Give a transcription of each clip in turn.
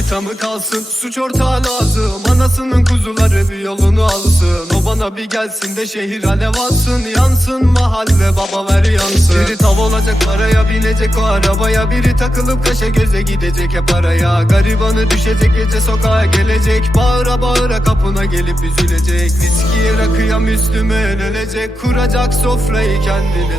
Kısa mı kalsın? Suç ortağı lazım. Anasının kuzuları bir yolunu alsın. O bana bir gelsin de şehir alev alsın. Yansın mahalle baba ver yansın. Biri tav olacak paraya binecek. O arabaya Biri takılıp kaşa göze gidecek. Hep araya Garibanı düşecek gece sokağa gelecek. Bağıra bağıra kapına gelip üzülecek. Viskiye rakıya Müslüman ölecek. Kuracak sofrayı kendine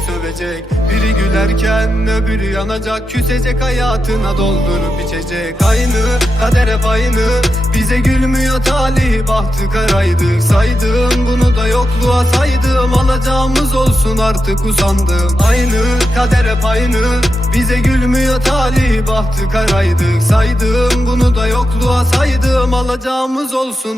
sövecek. Biri gülerken öbürü yanacak. Küsecek hayatına doldurup içecek. Aynı kader hep aynı. Bize gülmüyor talih bahtı karaydık Saydım bunu da yokluğa saydım. Alacağımız olsun artık usandım. Aynı kader hep aynı. Bize gülmüyor talih bahtı karaydık Saydım bunu da yokluğa saydım. Alacağımız olsun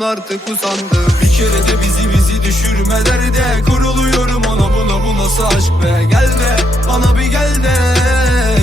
artık usandım. Bir kere de bizi bizi düşürme derde Kuruluyorum ona. Buna bu nasıl aşk be? Gel de bana bir gel de.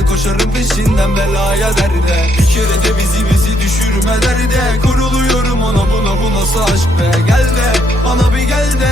Koşarım peşinden belaya derde Bir kere de bizi bizi düşürme derde Kuruluyorum ona. Buna bu nasıl aşk be Gel de. Bana bir gel de.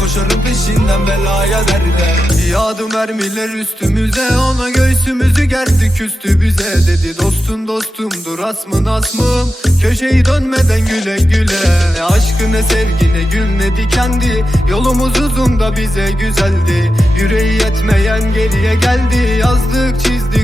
Koşarım peşinden belaya derde Yağdı mermiler üstümüze Ona göğsümüzü gerdi küstü bize Dedi dostun dostumdur asmın asmım Köşeyi dönmeden güle güle. Ne aşkı ne sevgi ne gül ne dikendi Yolumuz uzun da bize güzeldi. Yüreği yetmeyen geriye geldi. Yazdık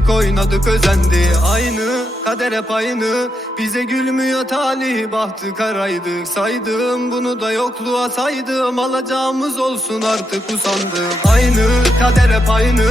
oynadık özendi. Aynı kader hep aynı. Bize gülmüyor talih bahtı karaydık Saydım bunu da yokluğa saydım. Alacağımız olsun artık usandım Aynı kader hep aynı.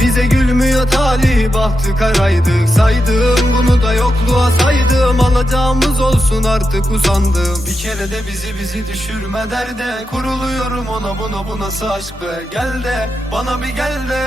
Bize gülmüyor talih bahtı karaydık Saydım bunu da yokluğa saydım. Alacağımız olsun artık usandım Bir kere de bizi bizi düşürme derde. Kuruluyorum ona buna bu nasıl aşk be Gel de bana bir gel de.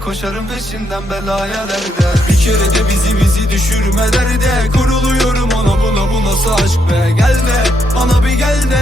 Koşarım peşinden belaya derde. Bir kere de bizi bizi düşürme derde Kuruluyorum ona buna bu nasıl aşk be? Gel de bana bir gel de.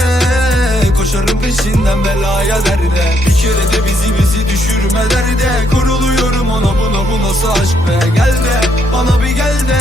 Koşarım peşinden belaya derde Bir kere de bizi bizi düşürme derde Kuruluyorum ona buna bu nasıl aşk be? Gel de bana bir gel de.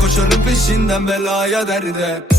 Koşarım peşinden belaya derde